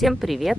Всем привет!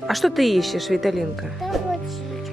А что ты ищешь, Виталинка?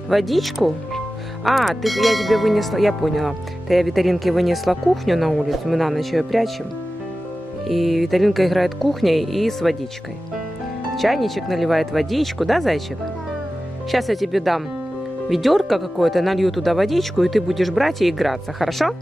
Водичку? А, ты, я тебе вынесла, я поняла. Ты я Виталинке вынесла кухню на улицу, мы на ночь ее прячем. И Виталинка играет кухней и с водичкой. Чайничек наливает водичку, да, зайчик? Сейчас я тебе дам ведерко какое-то, налью туда водичку, и ты будешь брать и играться, хорошо?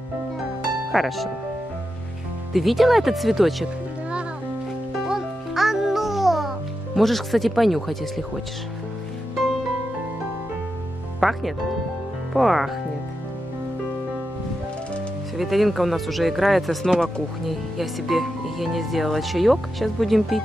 Хорошо. Ты видела этот цветочек? Да. Он оно. Можешь, кстати, понюхать, если хочешь. Пахнет? Пахнет. Все, Виталинка у нас уже играется снова кухней. Я себе я не сделала чаек, сейчас будем пить.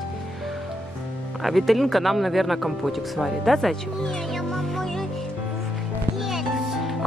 А Виталинка нам, наверное, компотик сварит, да, зайчик? Не, я маму.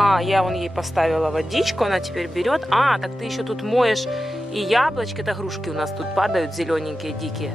А, я вон ей поставила водичку, она теперь берет. А, так ты еще тут моешь и яблочки, это грушки у нас тут падают, зелененькие, дикие.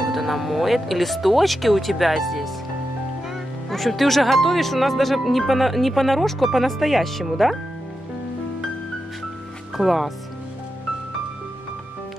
И вот она моет. И листочки у тебя здесь. В общем, ты уже готовишь у нас даже не, по, не понарошку, а по-настоящему, да? Класс.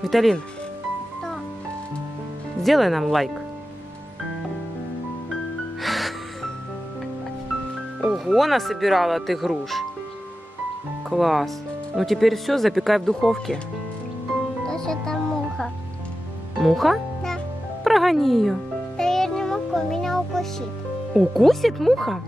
Виталин, Да. сделай нам лайк. Ого, насобирала ты груш. Класс. Ну теперь все, запекай в духовке. Муха? Да. Прогони ее. Да я не могу, меня укусит. Укусит муха?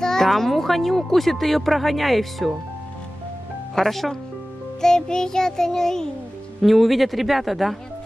Да. Да, муха не укусит, ты ее прогоняй и все. Хорошо? Ты ребята не увидишь. Не увидят ребята, да? Нет.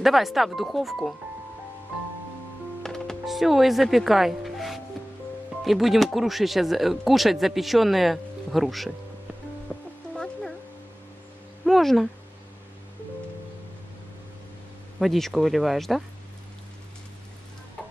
Давай, ставь в духовку. Все, и запекай. И будем кушать, сейчас, э, кушать запеченные груши. Можно? Можно. Водичку выливаешь, да?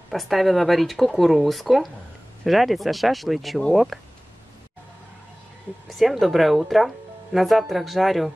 Поставила варить кукурузку. Жарится шашлычок. Всем доброе утро. На завтрак жарю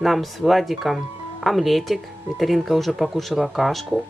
нам с Владиком омлетик. Виталинка уже покушала кашку.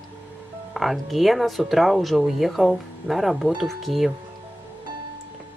А Гена с утра уже уехал на работу в Киев.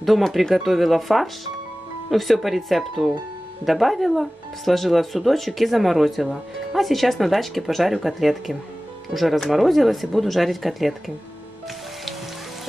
Дома приготовила фарш. Ну, все по рецепту добавила, сложила в судочек и заморозила. А сейчас на дачке пожарю котлетки. Уже разморозилась и буду жарить котлетки.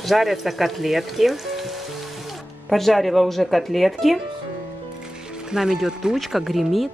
Жарятся котлетки. Поджарила уже котлетки. К нам идет тучка, гремит.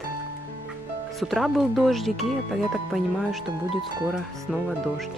С утра был дождик, и это, я так понимаю, что будет скоро снова дождь.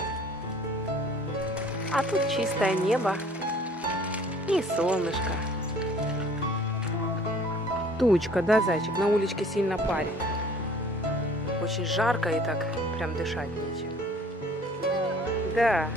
А тут чистое небо и солнышко. Тучка, да, зайчик? На уличке сильно парит. Очень жарко и так прям дышать нечем. Да.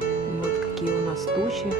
Вот какие у нас тучи.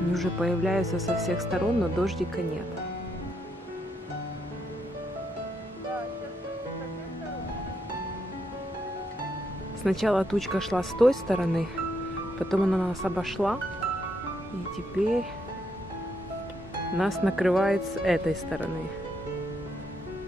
Они уже появляются со всех сторон, но дождика нет. Сначала тучка шла с той стороны, потом она нас обошла, и теперь нас накрывает с этой стороны.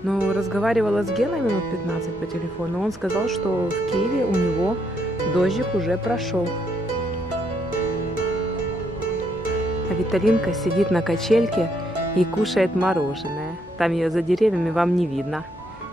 Но разговаривала с Геной минут 15 по телефону. Он сказал, что в Киеве у него дождик уже прошел. А Виталинка сидит на качельке и кушает мороженое. Там ее за деревьями вам не видно.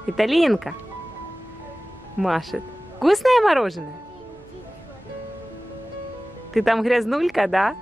Виталинка машет. Вкусное мороженое? Ты там грязнулька, да?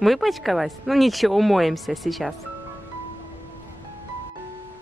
Выпачкалась? Ну ничего, умоемся сейчас.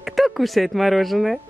Кто кушает мороженое?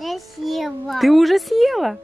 Я съела. Ты уже съела?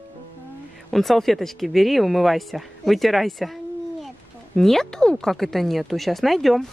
Он салфеточки бери умывайся, вытирайся. Нету. Нету? Как это нету? Сейчас найдем.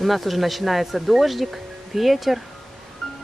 У нас уже начинается дождик, ветер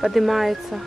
поднимается.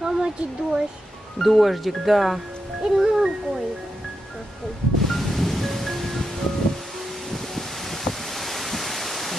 Хамати дождь. Дождик, да. И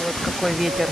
Вот какой ветер.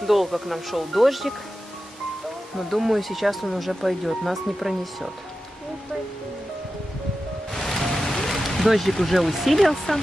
Долго к нам шел дождик, но думаю, сейчас он уже пойдет, нас не пронесет. Дождик уже усилился.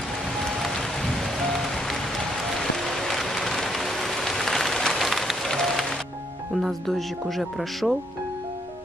У нас дождик уже прошел.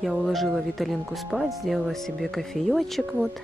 Я уложила Виталинку спать, сделала себе кофеечек вот.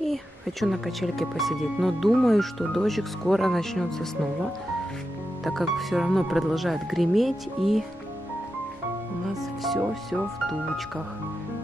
И хочу на качельке посидеть. Но думаю, что дождик скоро начнется снова, так как все равно продолжает греметь и у нас все-все в тучках.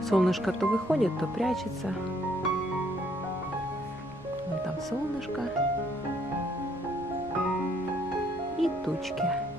Солнышко то выходит, то прячется. Вон там солнышко и тучки.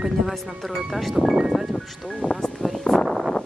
Поднялась на второй этаж, чтобы показать вам, что у нас творится.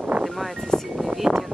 Поднимается сильный ветер.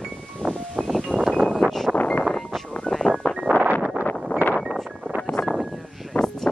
И вот такое черное-черное небо. Погода сегодня жесть.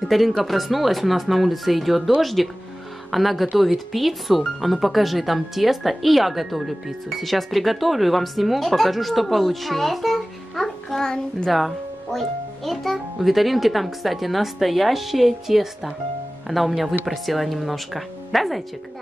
Виталинка проснулась, у нас на улице идет дождик. Она готовит пиццу. А ну покажи, там тесто. И я готовлю пиццу. Сейчас приготовлю и вам сниму, покажу, что получилось. Это аккаунт. Да, Ой, это у Виталинки там, кстати, настоящее тесто. Она у меня выпросила немножко. Да, зайчик? да.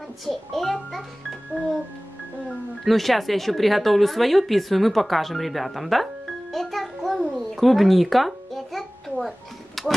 Это м, Ну, сейчас я еще приготовлю свою пиццу, и мы покажем ребятам, да? это клубника. Клубника. Это торт.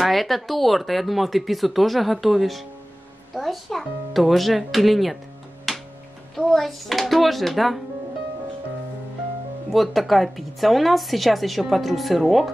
А это торт. А я думала, ты пиццу тоже готовишь. Точно? Тоже или нет? Точно. Тоже, да? Вот такая пицца у нас. Сейчас еще потру сырок.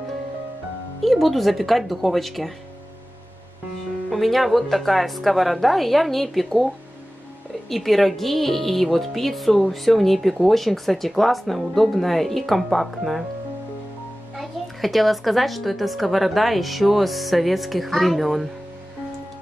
И буду запекать в духовочке. У меня вот такая сковорода, и я в ней пеку и пироги, и вот пиццу. Все в ней пеку. Очень, кстати, классная, удобная и компактная. Хотела сказать, что это сковорода еще с советских времен.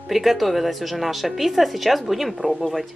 Приготовилась уже наша пицца, сейчас будем пробовать.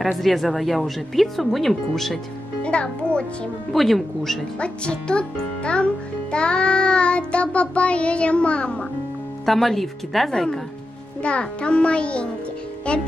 Разрезала я уже пиццу, будем кушать. Да, будем. Будем кушать. Почти тут, там, да, да, папа или мама. Там оливки, да, зайка? Да, там маленький. Я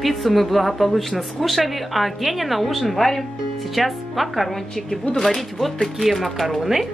Пиццу мы благополучно скушали, а Гене на ужин варим сейчас макарончики. Буду варить вот такие макароны.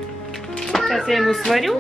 Сейчас я ему сварю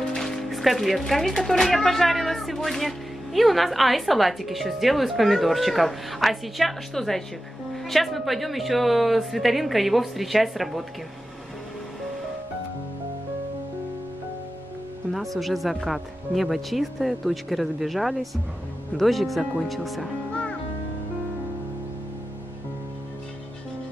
с котлетками, которые я пожарила сегодня. И у нас... А, и салатик еще сделаю из помидорчиков. А сейчас... Что, зайчик? Сейчас мы пойдем еще с Виталинкой его встречать с работки. У нас уже закат. Небо чистое, тучки разбежались. Дождик закончился.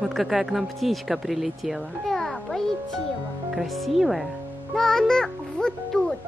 Вот какая к нам птичка прилетела. Да, полетела. Красивая. Но она вот тут.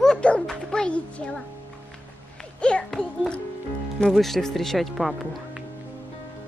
Вот тут полетела. Мы вышли встречать папу.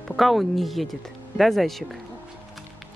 Пока он не едет. Да, зайчик?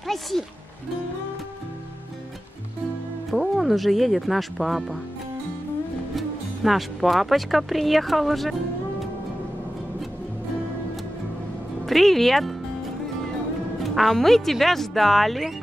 Спасибо. Вон уже едет наш папа. Наш папочка приехал уже. Привет! А мы тебя ждали.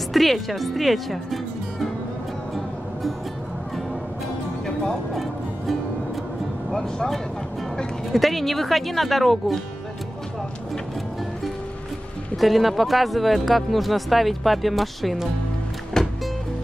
Встреча, встреча. Виталий, не выходи на дорогу. Виталина показывает, как нужно ставить папе машину.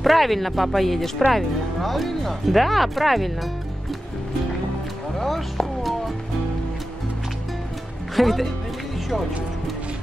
Правильно, папа, едешь, правильно. Правильно? Да, правильно. Хорошо. Хватит?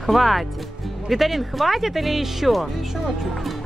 Хватит. Виталин, хватит или еще? Еще чуть-чуть.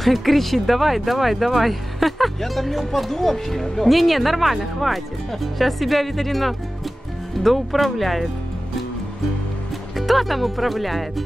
Кричит, давай, давай, давай. Я там не упаду вообще. Не-не, нормально, хватит. Сейчас себя Виталина доуправляет. Кто там управляет?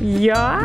Я?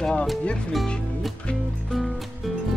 Да, где ключи?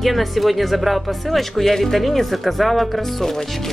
Гена сегодня забрал посылочку, я Виталине заказала кроссовочки.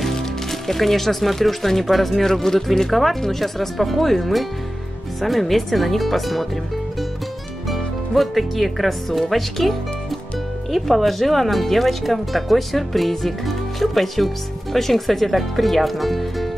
Я, конечно, смотрю, что они по размеру будут великоваты, но сейчас распакую, и мы сами вместе на них посмотрим. Вот такие кроссовочки. И положила нам девочкам такой сюрпризик. Чупа-чупс. Очень, кстати, так приятно.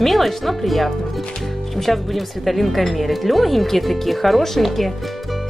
Мелочь, но приятно. В общем, сейчас будем с Виталинкой мерить. Легенькие такие, хорошенькие.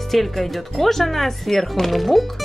Стелька идет кожаная, сверху нубук.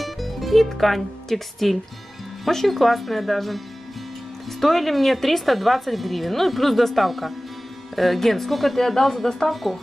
И ткань, текстиль. Очень классная даже. Стоили мне 320 гривен. Ну и плюс доставка. Э, Ген, сколько ты отдал за доставку?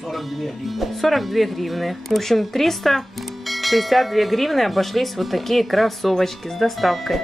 42 гривны. 42 гривны. В общем, 362 гривны обошлись вот такие кроссовочки с доставкой.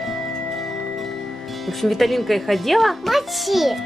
В общем, Виталинка их одела. Мочи.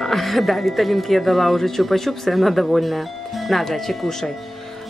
А, Да, Виталинке я дала уже чупа-чупсы, она довольная. На, зайчик, кушай.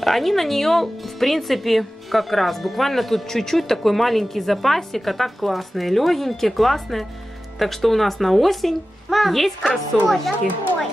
Они на нее, в принципе, как раз. Буквально тут чуть-чуть такой маленький запасик, а так классные, легенькие, классные. Так что у нас на осень Мам, есть а кроссовочки. что такое?